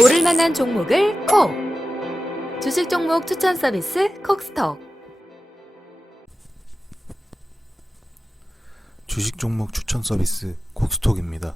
오를 만한 종목을 콕! 주식 종목 추천 서비스 콕스톡. 주식 종목 추천 서비스 곡스톡입니다.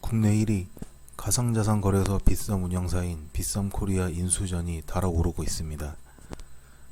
국내 1위 가상자산 거래소 빗썸 운영사인 빗썸 코리아 인수전이 달아오르고 있습니다.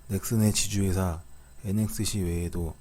넥슨의 지주회사 NXC 외에도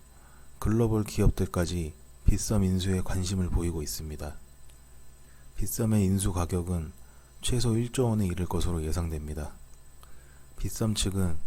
글로벌 기업들까지 빗썸 인수에 관심을 보이고 있습니다. 빗썸의 인수 가격은 최소 1조 원에 이를 것으로 예상됩니다. 빗썸 측은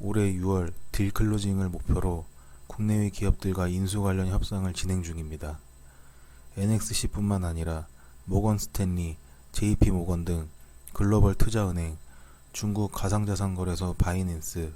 올해 6월 딜 클로징을 목표로 국내외 기업들과 인수 관련 협상을 진행 중입니다. NXC뿐만 아니라 모건 스탠리, JP 모건 등 글로벌 투자은행, 중국 가상자산 거래소 바이낸스,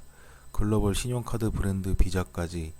글로벌 신용카드 브랜드 비자까지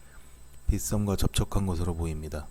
빗썸과 접촉한 것으로 보입니다.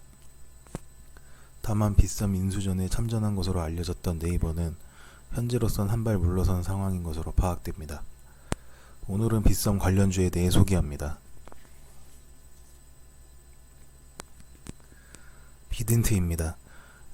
다만 빗썸 인수전에 참전한 것으로 알려졌던 네이버는 현재로선 한발 물러선 상황인 것으로 파악됩니다. 오늘은 빗썸 관련주에 대해 소개합니다. 비든트입니다.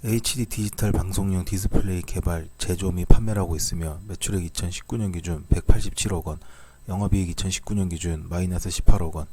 HD 디지털 방송용 디스플레이 개발, 제조 및 판매를 하고 있으며 매출액 2019년 기준 187억 원, 영업이익 2019년 기준 마이너스 18억 원,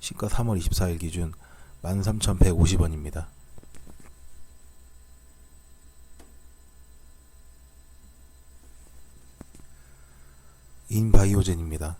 시가 3월 24일 기준 13,150원입니다. 인바이오젠입니다.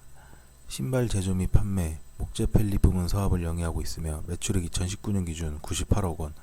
신발 제조 및 판매, 목재 펠리 부문 사업을 영위하고 있으며 매출액 2019년 기준 98억 원,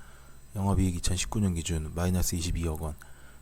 영업이익 2019년 기준 마이너스 22억 원,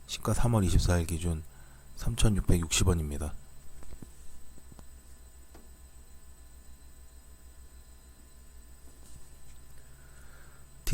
시가 3월 24일 기준 3,660원입니다.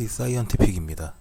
사이언티픽입니다.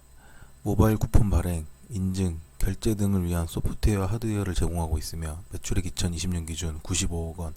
모바일 쿠폰 발행, 인증, 결제 등을 위한 소프트웨어 하드웨어를 제공하고 있으며 매출액 2020년 기준 95억 원,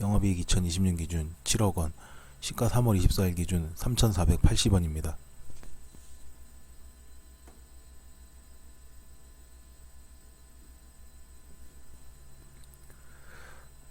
영업이익 2020년 기준 7억 원, 시가 3월 24일 기준 3,480원입니다.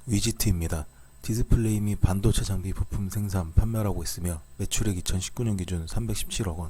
위지트입니다. 디스플레이 및 반도체 장비 부품 생산, 판매를 하고 있으며 매출액 2019년 기준 317억 원,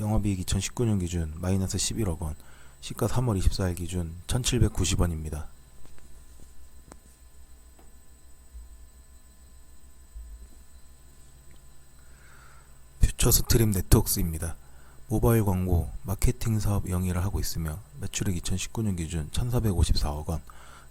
영업이익 2019년 기준 마이너스 11억 원, 시가 3월 24일 기준 1790원입니다. 퓨처 스트림 네트워크스입니다. 모바일 광고, 마케팅 사업 영위를 하고 있으며 매출액 2019년 기준 1454억 원,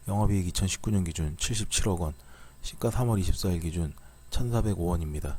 영업이익 2019년 기준 77억 원, 시가 3월 24일 기준 1405원입니다.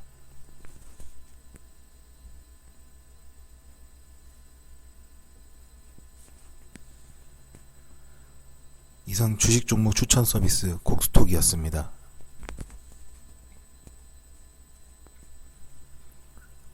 이상 주식 종목 추천 서비스 곡스톡이었습니다.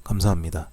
감사합니다.